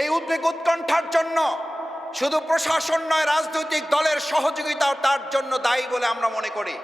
এই উদ্বেগ উৎকণ্ঠার জন্য শুধু প্রশাসন নয়, রাজনৈতিক দলের সহযোগিতা তার জন্য দায়ী বলে আমরা মনে করি।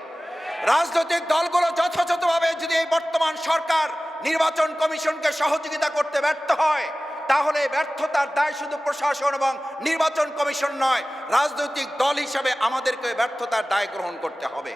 রাজনৈতিক দলগুলো যথাযথভাবে যদি এই বর্তমান সরকার নির্বাচন কমিশনকে সহযোগিতা করতে ব্যর্থ হয়, তাহলে ব্যর্থতার দায় শুধু প্রশাসন এবং নির্বাচন কমিশন নয়, রাজনৈতিক দল হিসাবে আমাদেরকে ব্যর্থতার দায় গ্রহণ করতে হবে।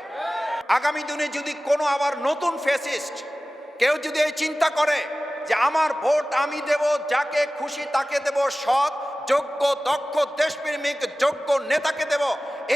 আগামী দিনে যদি কোনো আবার নতুন ফেসিস্ট কেউ যদি এই চিন্তা করে যে আমার ভোট আমি দেব, যাকে খুশি তাকে দেব, সৎ, যোগ্য, দক্ষ, দেশপ্রেমিক, যোগ্য নেতাকে দেব।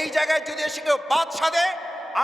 এই জায়গায় যদি এসে কেউ বাদ সাধে,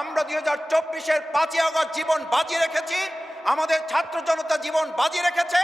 আমরা দুই হাজার চব্বিশের পাঁচই আগস্ট জীবন বাজি রেখেছি, আমাদের ছাত্র জনতা জীবন বাজি রেখেছে,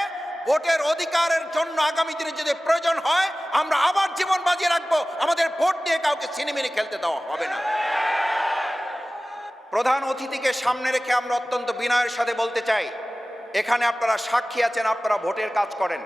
ভোটের অধিকারের জন্য আগামী দিনে যদি প্রয়োজন হয়, আমরা আবার জীবন বাজিয়ে রাখব। আমাদের ভোট নিয়ে কাউকে সিনেমিনি খেলতে দেওয়া হবে না। প্রধান অতিথিকে সামনে রেখে আমরা অত্যন্ত বিনয়ের সাথে বলতে চাই এখানে আপনারা সাক্ষী আছেন, আপনারা ভোটের কাজ করেন।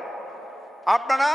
আপনারা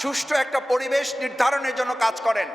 সুষ্ঠু একটা পরিবেশ নির্ধারণের জন্য কাজ করেন।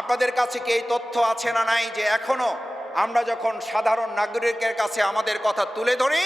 আপনাদের কাছে কি এই তথ্য আছে না নাই যে এখনও আমরা যখন সাধারণ নাগরিকের কাছে আমাদের কথা তুলে ধরি,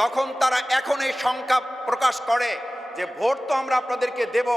তখন তারা এখন এই সংখ্যা প্রকাশ করে যে ভোট তো আমরা আপনাদেরকে দেব,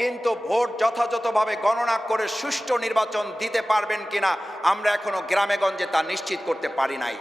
কিন্তু ভোট যথাযথভাবে গণনা করে সুষ্ঠু নির্বাচন দিতে পারবেন কিনা আমরা এখনও গ্রামেগঞ্জে তা নিশ্চিত করতে পারি নাই।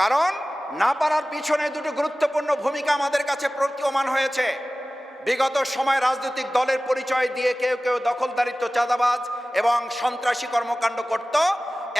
কারণ না পারার পিছনে দুটো গুরুত্বপূর্ণ ভূমিকা আমাদের কাছে প্রতীয়মান হয়েছে। বিগত সময় রাজনৈতিক দলের পরিচয় দিয়ে কেউ কেউ দখলদারিত্ব, চাঁদাবাজ এবং সন্ত্রাসী কর্মকাণ্ড করত।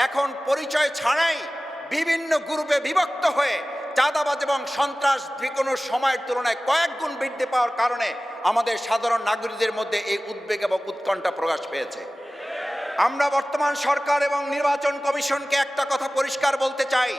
এখন পরিচয় ছাড়াই বিভিন্ন গ্রুপে বিভক্ত হয়ে চাঁদাবাজ এবং সন্ত্রাস যে কোনো সময়ের তুলনায় কয়েক গুণ বৃদ্ধি পাওয়ার কারণে আমাদের সাধারণ নাগরিকদের মধ্যে এই উদ্বেগ এবং উৎকণ্ঠা প্রকাশ পেয়েছে। আমরা বর্তমান সরকার এবং নির্বাচন কমিশনকে একটা কথা পরিষ্কার বলতে চাই।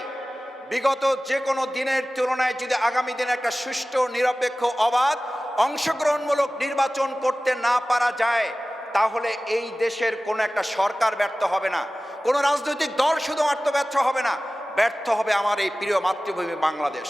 বিগত যে কোনো দিনের তুলনায় যদি আগামী দিনে একটা সুষ্ঠু, নিরপেক্ষ, অবাধ, অংশগ্রহণমূলক নির্বাচন করতে না পারা যায়, তাহলে এই দেশের কোনো একটা সরকার ব্যর্থ হবে না। কোনো রাজনৈতিক দল শুধুমাত্র ব্যর্থ হবে না, ব্যর্থ হবে আমার এই প্রিয় মাতৃভূমি বাংলাদেশ।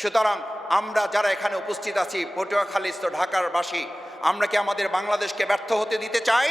সুতরাং আমরা যারা এখানে উপস্থিত আছি পটুয়াখালীস্থ ঢাকার বাসী আমরা কি আমাদের বাংলাদেশকে ব্যর্থ হতে দিতে চাই?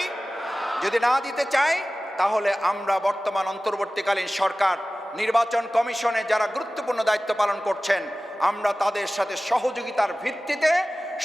যদি না দিতে চাই, তাহলে আমরা বর্তমান অন্তর্বর্তীকালীন সরকার নির্বাচন কমিশনে যারা গুরুত্বপূর্ণ দায়িত্ব পালন করছেন, আমরা তাদের সাথে সহযোগিতার ভিত্তিতে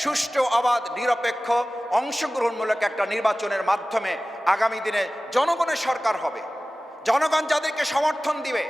সুষ্ঠু অবাধ নিরপেক্ষ, অংশগ্রহণমূলক একটা নির্বাচনের মাধ্যমে আগামী দিনে জনগণের সরকার হবে। জনগণ যাদেরকে সমর্থন দিবে,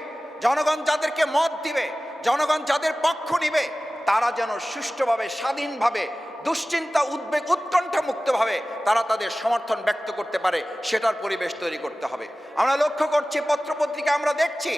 জনগণ যাদেরকে মত দিবে, জনগণ যাদের পক্ষ নিবে, তারা যেন সুষ্ঠুভাবে, স্বাধীনভাবে, দুশ্চিন্তা, উদ্বেগ, উৎকণ্ঠা মুক্তভাবে তারা তাদের সমর্থন ব্যক্ত করতে পারে, সেটার পরিবেশ তৈরি করতে হবে। আমরা লক্ষ্য করছি, পত্রপত্রিকা আমরা দেখছি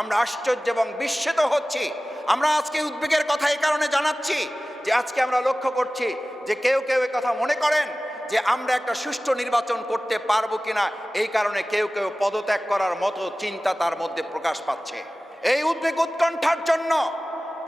আমরা আশ্চর্য এবং বিস্মিত হচ্ছি। আমরা আজকে উদ্বেগের কথা এই কারণে জানাচ্ছি যে আজকে আমরা লক্ষ্য করছি যে কেউ কেউ কথা মনে করেন যে আমরা একটা সুষ্ঠু নির্বাচন করতে পারব কিনা, এই কারণে কেউ কেউ পদত্যাগ করার মতো চিন্তা তার মধ্যে প্রকাশ পাচ্ছে। এই উদ্বেগ উৎকণ্ঠার জন্য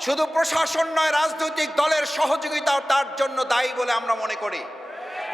শুধু প্রশাসন নয়, রাজনৈতিক দলের সহযোগিতাও তার জন্য দায়ী বলে আমরা মনে করি।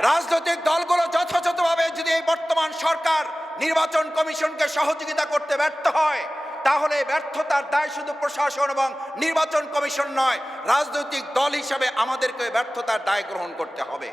রাজনৈতিক দলগুলো যথাযথভাবে যদি এই বর্তমান সরকার নির্বাচন কমিশনকে সহযোগিতা করতে ব্যর্থ হয় তাহলে ব্যর্থতার দায় শুধু প্রশাসন এবং নির্বাচন কমিশন নয়, রাজনৈতিক দল হিসাবে আমাদেরকে ব্যর্থতার দায় গ্রহণ করতে হবে।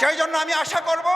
সেই জন্য আমি আশা করব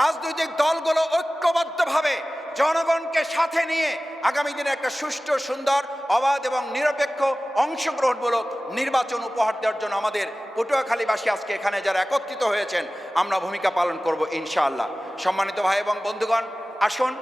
রাজনৈতিক দলগুলো ঐক্যবদ্ধভাবে জনগণকে সাথে নিয়ে আগামী দিনে একটা সুষ্ঠু, সুন্দর, অবাধ এবং নিরপেক্ষ অংশগ্রহণমূলক নির্বাচন উপহার দেওয়ার জন্য আমাদের পটুয়াখালীবাসী আজকে এখানে যারা একত্রিত হয়েছেন, আমরা ভূমিকা পালন করব ইনশাআল্লাহ। সম্মানিত ভাই এবং বন্ধুগণ, আসুন,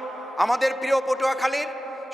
আমাদের প্রিয় পটুয়াখালীর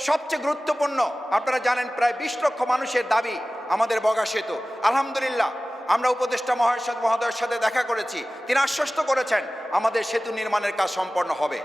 সবচেয়ে গুরুত্বপূর্ণ, আপনারা জানেন প্রায় বিশ লক্ষ মানুষের দাবি আমাদের বগা সেতু। আলহামদুলিল্লাহ, আমরা উপদেষ্টা মহাশয় মহোদয়ের সাথে দেখা করেছি। তিনি আশ্বস্ত করেছেন আমাদের সেতু নির্মাণের কাজ সম্পন্ন হবে।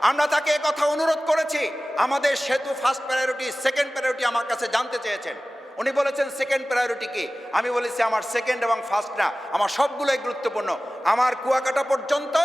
আমরা তাকে কথা অনুরোধ করেছি, আমাদের সেতু ফার্স্ট প্রায়োরিটি সেকেন্ড প্রায়োরিটি আমার কাছে জানতে চেয়েছেন। উনি বলেছেন সেকেন্ড প্রায়োরিটি কি? আমি বলেছি, আমার সেকেন্ড এবং ফার্স্ট না, আমার সবগুলোই গুরুত্বপূর্ণ। আমার কুয়াকাটা পর্যন্ত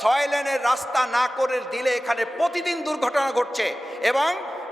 ছয় লেনের রাস্তা না করে দিলে এখানে প্রতিদিন দুর্ঘটনা ঘটছে এবং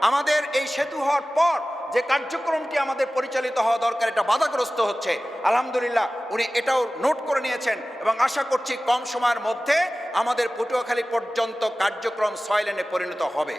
আমাদের এই সেতু হওয়ার পর যে কার্যক্রমটি আমাদের পরিচালিত হওয়া দরকার, এটা বাধাগ্রস্ত হচ্ছে। আলহামদুলিল্লাহ, উনি এটাও নোট করে নিয়েছেন এবং আশা করছি কম সময়ের মধ্যে আমাদের পটুয়াখালী পর্যন্ত কার্যক্রম ছয় লেনে পরিণত হবে।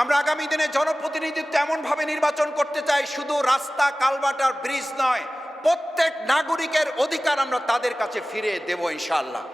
আমরা আগামী দিনে জনপ্রতিনিধিত্ব এমনভাবে নির্বাচন করতে চাই, শুধু রাস্তা কালভার্ট আর ব্রিজ নয়, প্রত্যেক নাগরিকের অধিকার আমরা তাদের কাছে ফিরে দেব ইনশাআল্লাহ।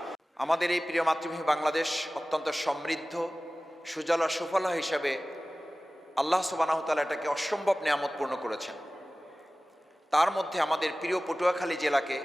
আমাদের এই প্রিয় মাতৃভূমি বাংলাদেশ অত্যন্ত সমৃদ্ধ, সুজলা সুফলা হিসেবে আল্লাহ সুবানাহতালা এটাকে অসম্ভব নিয়ামতপূর্ণ করেছেন। তার মধ্যে আমাদের প্রিয় পটুয়াখালী জেলাকে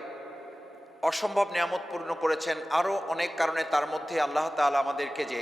অসম্ভব নিয়ামত পূর্ণ করেছেন। আরও অনেক কারণে তার মধ্যে আল্লাহ তাআলা আমাদেরকে যে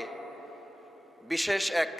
বিশেষ এক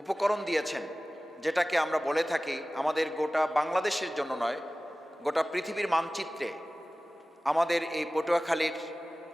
উপকরণ দিয়েছেন, যেটাকে আমরা বলে থাকি আমাদের গোটা বাংলাদেশের জন্য নয়, গোটা পৃথিবীর মানচিত্রে আমাদের এই পটুয়াখালীর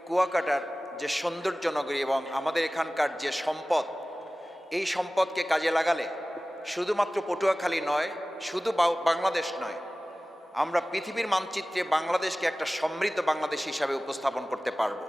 কুয়াকাটার যে সৌন্দর্য নগরী এবং আমাদের এখানকার যে সম্পদ এই সম্পদকে কাজে লাগালে শুধুমাত্র পটুয়াখালী নয়, শুধু বাংলাদেশ নয়, আমরা পৃথিবীর মানচিত্রে বাংলাদেশকে একটা সমৃদ্ধ বাংলাদেশ হিসাবে উপস্থাপন করতে পারব।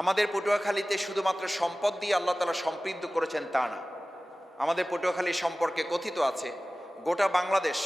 আমাদের পটুয়াখালীতে শুধুমাত্র সম্পদ দিয়ে আল্লাহ তালা সমৃদ্ধ করেছেন তা না, আমাদের পটুয়াখালী সম্পর্কে কথিত আছে, গোটা বাংলাদেশ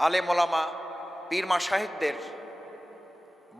আলে মোলামা পীরমা সাহেবদের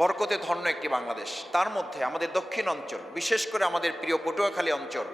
বরকতে ধন্য একটি বাংলাদেশ। তার মধ্যে আমাদের দক্ষিণ অঞ্চল, বিশেষ করে আমাদের প্রিয় পটুয়াখালী অঞ্চল,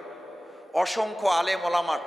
অসংখ্য আলে মোলামার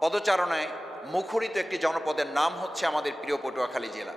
পদচারণায় মুখরিত একটি জনপদের নাম হচ্ছে আমাদের প্রিয় পটুয়াখালী জেলা।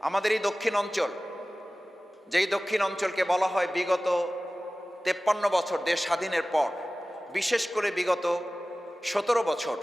আমাদের এই দক্ষিণ অঞ্চল, যেই দক্ষিণ অঞ্চলকে বলা হয় বিগত তেপ্পান্ন বছর দেশ স্বাধীনের পর, বিশেষ করে বিগত সতেরো বছর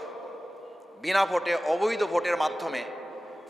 বিনা ভোটে অবৈধ ভোটের মাধ্যমে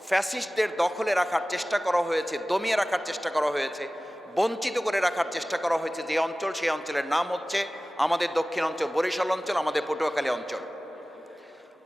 ফ্যাসিস্টদের দখলে রাখার চেষ্টা করা হয়েছে, দমিয়ে রাখার চেষ্টা করা হয়েছে, বঞ্চিত করে রাখার চেষ্টা করা হয়েছে যে অঞ্চল, সেই অঞ্চলের নাম হচ্ছে আমাদের দক্ষিণ অঞ্চল, বরিশাল অঞ্চল, আমাদের পটুয়াখালী অঞ্চল।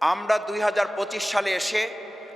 আমরা দুই হাজার পঁচিশ সালে এসে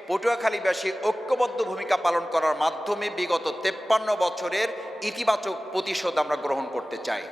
পটুয়াখালীবাসী ঐক্যবদ্ধ ভূমিকা পালন করার মাধ্যমে বিগত তেপ্পান্ন বছরের ইতিবাচক প্রতিশোধ আমরা গ্রহণ করতে চাই।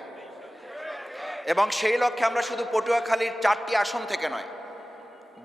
এবং সেই লক্ষ্যে আমরা শুধু পটুয়াখালীর চারটি আসন থেকে নয়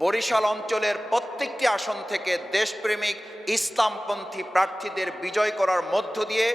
বরিশাল অঞ্চলের প্রত্যেকটি আসন থেকে দেশপ্রেমিক ইসলামপন্থী প্রার্থীদের বিজয় করার মধ্য দিয়ে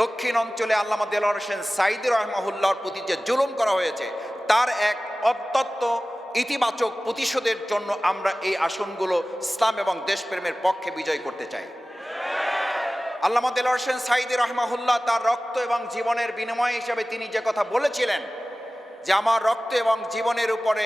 দক্ষিণ অঞ্চলে আল্লামা দেলোয়ার হোসেন সাইদুর রহমাহুল্লাহর প্রতি যে জুলুম করা হয়েছে, তার এক অত্যন্ত ইতিবাচক প্রতিশোধের জন্য আমরা এই আসনগুলো ইসলাম এবং দেশপ্রেমের পক্ষে বিজয় করতে চাই। আল্লামা দেলোয়ার হোসেন সাইদি রহমাহুল্লাহ তার রক্ত এবং জীবনের বিনিময় হিসাবে তিনি যে কথা বলেছিলেন, যে আমার রক্ত এবং জীবনের উপরে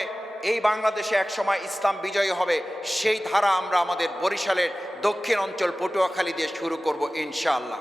এই বাংলাদেশে একসময় ইসলাম বিজয়ী হবে, সেই ধারা আমরা আমাদের বরিশালের দক্ষিণ অঞ্চল পটুয়াখালী দিয়ে শুরু করব ইনশাআল্লাহ।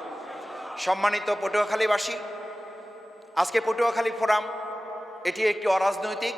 সম্মানিত পটুয়াখালীবাসী, আজকে পটুয়াখালী ফোরাম, এটি একটি অরাজনৈতিক,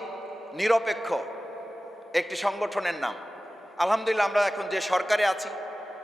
নিরপেক্ষ একটি সংগঠনের নাম। আলহামদুলিল্লাহ আমরা এখন যে সরকারে আছি,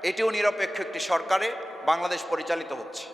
এটিও নিরপেক্ষ একটি সরকারে বাংলাদেশ পরিচালিত হচ্ছে।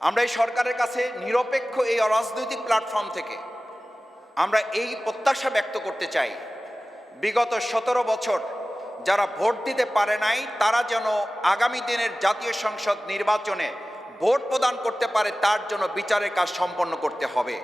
আমরা এই সরকারের কাছে নিরপেক্ষ এই অরাজনৈতিক প্ল্যাটফর্ম থেকে আমরা এই প্রত্যাশা ব্যক্ত করতে চাই। বিগত সতেরো বছর যারা ভোট দিতে পারে নাই, তারা যেন আগামী দিনের জাতীয় সংসদ নির্বাচনে ভোট প্রদান করতে পারে, তার জন্য বিচারের কাজ সম্পন্ন করতে হবে।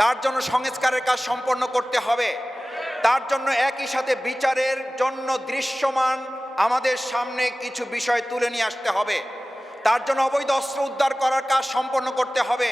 তার জন্য সংস্কারের কাজ সম্পন্ন করতে হবে। তার জন্য একই সাথে বিচারের জন্য দৃশ্যমান আমাদের সামনে কিছু বিষয় তুলে নিয়ে আসতে হবে। তার জন্য অবৈধ অস্ত্র উদ্ধার করার কাজ সম্পন্ন করতে হবে।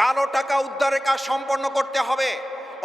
কালো টাকা উদ্ধারের কাজ সম্পন্ন করতে হবে।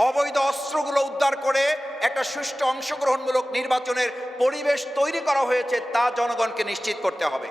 অবৈধ অস্ত্রগুলো উদ্ধার করে একটা সুষ্ঠু অংশগ্রহণমূলক নির্বাচনের পরিবেশ তৈরি করা হয়েছে, তা জনগণকে নিশ্চিত করতে হবে।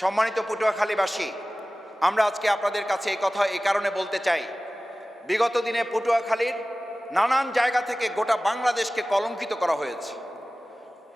সম্মানিত পটুয়াখালীবাসী, আমরা আজকে আপনাদের কাছে এই কথা এই কারণে বলতে চাই। বিগত দিনে পটুয়াখালীর নানান জায়গা থেকে গোটা বাংলাদেশকে কলঙ্কিত করা হয়েছে।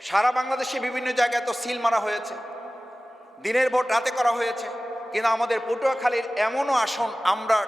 সারা বাংলাদেশে বিভিন্ন জায়গায় তো সিল মারা হয়েছে। দিনের ভোট রাতে করা হয়েছে। কিন্তু আমাদের পটুয়াখালীর এমনও আসন আমরা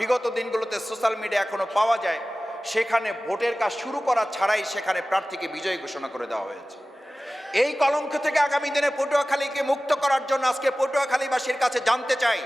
বিগত দিনগুলোতে সোশ্যাল মিডিয়া এখনও পাওয়া যায়, সেখানে ভোটের কাজ শুরু করা ছাড়াই সেখানে প্রার্থীকে বিজয়ী ঘোষণা করে দেওয়া হয়েছে। এই কলঙ্ক থেকে আগামী দিনে পটুয়াখালীকে মুক্ত করার জন্য আজকে পটুয়াখালীবাসীর কাছে জানতে চাই